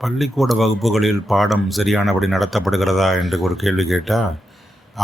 பள்ளிக்கூட வகுப்புகளில் பாடம் சரியானபடி நடத்தப்படுகிறதா என்று ஒரு கேள்வி கேட்டால்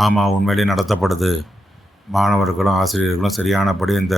ஆமாம் உண்மையிலே நடத்தப்படுது. மாணவர்களும் ஆசிரியர்களும் சரியானபடி இந்த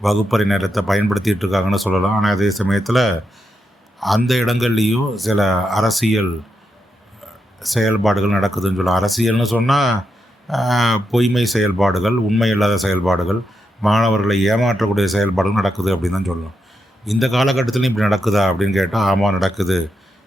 வகுப்பறை நேரத்தை பயன்படுத்திகிட்டு இருக்காங்கன்னு சொல்லலாம். ஆனால் அதே சமயத்தில் அந்த இடங்கள்லேயும் சில அரசியல் செயல்பாடுகள் நடக்குதுன்னு சொல்லலாம். அரசியல்னு சொன்னால் பொய்மை செயல்பாடுகள் உண்மை இல்லாத செயல்பாடுகள் மாணவர்களை ஏமாற்றக்கூடிய செயல்பாடுகள் நடக்குது அப்படின்னு தான் சொல்லலாம் இந்த காலகட்டத்திலையும் இப்படி நடக்குதா அப்படின்னு கேட்டால் ஆமாம் நடக்குது.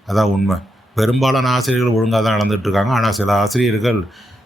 அதான் உண்மை. பெரும்பாலான ஆசிரியர்கள் ஒழுங்காக தான் நடந்துகிட்ருக்காங்க ஆனால் சில ஆசிரியர்கள்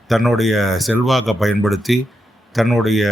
தன்னுடைய செல்வாக்கை பயன்படுத்தி தன்னுடைய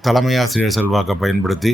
தலைமை ஆசிரியர் செல்வாக்கை பயன்படுத்தி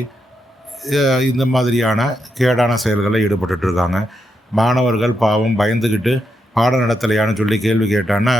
இந்த மாதிரியான கேடான செயல்களில் ஈடுபட்டுட்ருக்காங்க மாணவர்கள் பாவம் பயந்துக்கிட்டு பாடம் நடத்தலையான்னு சொல்லி கேள்வி கேட்டான்னா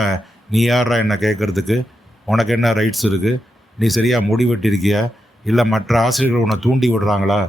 நீ யாரா என்னை கேட்குறதுக்கு? உனக்கு என்ன ரைட்ஸ் இருக்குது நீ சரியாக முடிவெட்டிருக்கியா இல்லை மற்ற ஆசிரியர்கள் உன்னை தூண்டி விடுறாங்களா?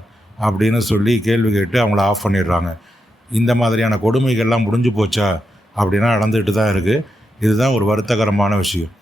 அப்படின்னு சொல்லி கேள்வி கேட்டு அவங்கள ஆஃப் பண்ணிடுறாங்க. இந்த மாதிரியான கொடுமைகள்லாம் முடிஞ்சு போச்சா? அப்படின்னா நடந்துகிட்டு தான் இருக்குது இதுதான் ஒரு வருத்தகரமான விஷயம்.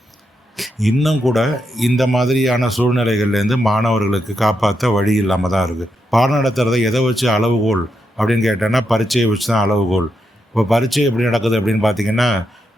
இன்னும் கூட இந்த மாதிரியான சூழ்நிலைகள்லேருந்து மாணவர்களுக்கு காப்பாற்ற வழி இல்லாமல் தான் இருக்குது பாடம் நடத்துகிறத எதை வச்சு அளவுகோல் அப்படின்னு கேட்டேன்னா பரீட்சையை வச்சு தான் அளவுகோல். இப்போ பரீட்சை எப்படி நடக்குது அப்படின்னு பார்த்தீங்கன்னா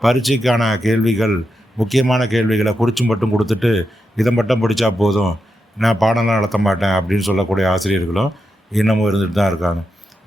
பரீட்சைக்கான கேள்விகள் முக்கியமான கேள்விகளை குறித்து மட்டும் கொடுத்துட்டு இதை மட்டும் படித்தா போதும். நான் பாடம்லாம் நடத்த மாட்டேன் அப்படின்னு சொல்லக்கூடிய ஆசிரியர்களும் இன்னமும் இருந்துட்டு தான் இருக்காங்க.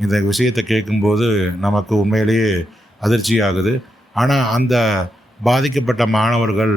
இந்த விஷயத்தை கேட்கும்போது நமக்கு உண்மையிலேயே அதிர்ச்சி ஆகுது. ஆனால் அந்த பாதிக்கப்பட்ட மாணவர்கள்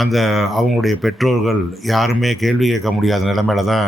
அந்த அவங்களுடைய பெற்றோர்கள் யாருமே கேள்வி கேட்க முடியாத நிலைமையில தான்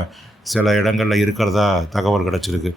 சில இடங்களில் இருக்கிறதா தகவல் கிடச்சிருக்கு.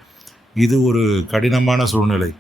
இது ஒரு கடினமான சூழ்நிலை.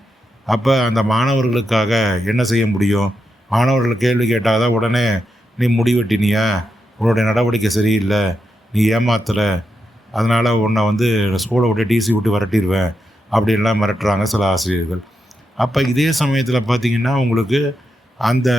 அப்போ அந்த மாணவர்களுக்காக என்ன செய்ய முடியும்? மாணவர்கள் கேள்வி கேட்டால் தான் உடனே நீ முடிவெட்டினியா? உன்னுடைய நடவடிக்கை சரியில்லை. நீ ஏமாத்தலை. அதனால் உன்னை வந்து ஸ்கூலை விட்டு டிசி விட்டு விரட்டிடுவேன் அப்படின்லாம் மிரட்டுறாங்க சில ஆசிரியர்கள். அப்போ இதே சமயத்தில் பார்த்திங்கன்னா உங்களுக்கு அந்த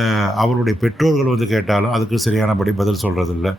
அவருடைய பெற்றோர்கள் வந்து கேட்டாலும் அதுக்கு சரியானபடி பதில் சொல்கிறதில்ல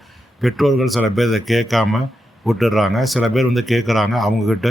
பெற்றோர்கள் சில பேர் இதை கேட்காம விட்டுடுறாங்க. சில பேர் வந்து கேட்குறாங்க. அவங்கக்கிட்ட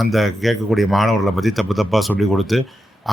அந்த கேட்கக்கூடிய மாணவர்களை பற்றி தப்பு தப்பாக சொல்லி கொடுத்து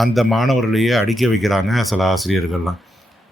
அந்த மாணவர்களையே அடிக்க வைக்கிறாங்க சில ஆசிரியர்கள்லாம்.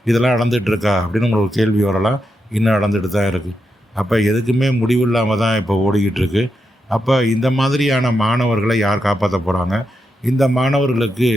இதெல்லாம் நடந்துகிட்ருக்கா அப்படின்னு உங்களுக்கு கேள்வி வரலாம். இன்னும் நடந்துட்டு தான் இருக்குது அப்போ எதுக்குமே முடிவு இல்லாமல் தான் இப்போ ஓடிக்கிட்டு இருக்கு அப்போ இந்த மாதிரியான மாணவர்களை யார் காப்பாற்ற போகிறாங்க இந்த மாணவர்களுக்கு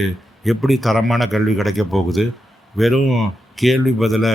எப்படி தரமான கல்வி கிடைக்க போகுது? வெறும் கேள்வி பதிலை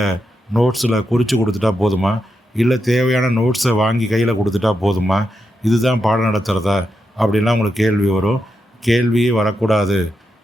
நோட்ஸில் குறித்து கொடுத்துட்டா போதுமா? இல்லை தேவையான நோட்ஸை வாங்கி கையில் கொடுத்துட்டா போதுமா? இதுதான் பாடம் நடத்துகிறதா அப்படின்லாம் உங்களுக்கு கேள்வி வரும். கேள்வியே வரக்கூடாது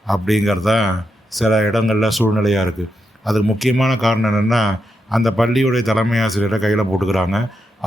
அப்படிங்கிறது தான் சில இடங்களில் சூழ்நிலையாக இருக்குது அதுக்கு முக்கியமான காரணம் என்னென்னா அந்த பள்ளியுடைய தலைமை ஆசிரியரை கையில் போட்டுக்கிறாங்க.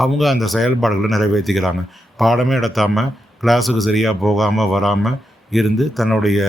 அவங்க அந்த செயல்பாடுகளை நிறைவேற்றிக்கிறாங்க. பாடமே நடத்தாமல் கிளாஸுக்கு சரியாக போகாமல் வராமல் இருந்து தன்னுடைய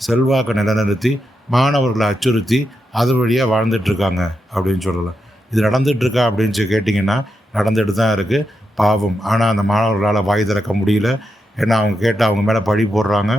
செல்வாக்கை நிலைநிறுத்தி மாணவர்களை அச்சுறுத்தி அது வழியாக வாழ்ந்துட்டுருக்காங்க அப்படின்னு சொல்லலாம். இது நடந்துகிட்ருக்கா அப்படின்னு சொல்லி கேட்டிங்கன்னா நடந்துட்டு தான் இருக்குது பாவம். ஆனால் அந்த மாணவர்களால் வாய் திறக்க முடியல. ஏன்னா அவங்க கேட்டால் அவங்க மேலே பழி போடுறாங்க.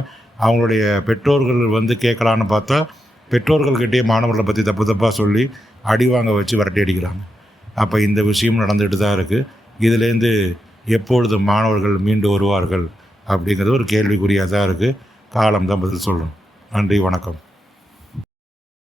அவங்களுடைய பெற்றோர்கள் வந்து கேட்கலான்னு பார்த்தா பெற்றோர்கள்கிட்டே மாணவர்களை பற்றி தப்பு தப்பாக சொல்லி அடி வாங்க வச்சு விரட்டி அடிக்கிறாங்க. அப்போ இந்த விஷயம் நடந்துகிட்டு தான் இருக்குது இதுலேருந்து எப்பொழுது மாணவர்கள் மீண்டு வருவார்கள் அப்படிங்கிறது ஒரு கேள்விக்குறியாக தான் இருக்குது காலம் தான் பதில் சொல்லணும். நன்றி வணக்கம்.